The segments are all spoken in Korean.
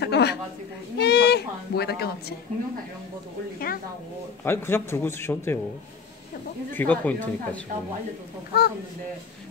잠깐만. 에, 뭐에다 껴놓지? 동영상 이런 것도 올리고 야. 한다고 아니 그냥 들고 있으셔도 돼요. 뭐? 귀가 포인트니까 지금. 어?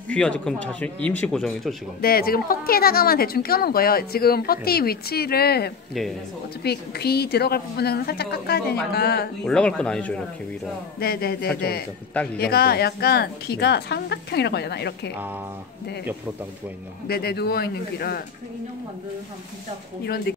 귀 아직 그럼 자신 임시 고정이죠 지금? 네, 지금 퍼티에다가만 대충 껴놓은 거예요. 지금 퍼티 네. 위치를 네. 어차피 귀 들어갈 부분은 살짝 깎아야 되니까. 올라갈 건 아니죠 이렇게 위로. 네, 네, 네, 살짝 네네네네. 올라가. 딱 정도. 얘가 약간 귀가 네. 삼각형이라고 해야 되나? 이렇게. 아 네. 옆으로 딱 누워 있는. 네네, 누워 있는 귀라. 그 인형 만드는 사람 진짜 이런 느낌.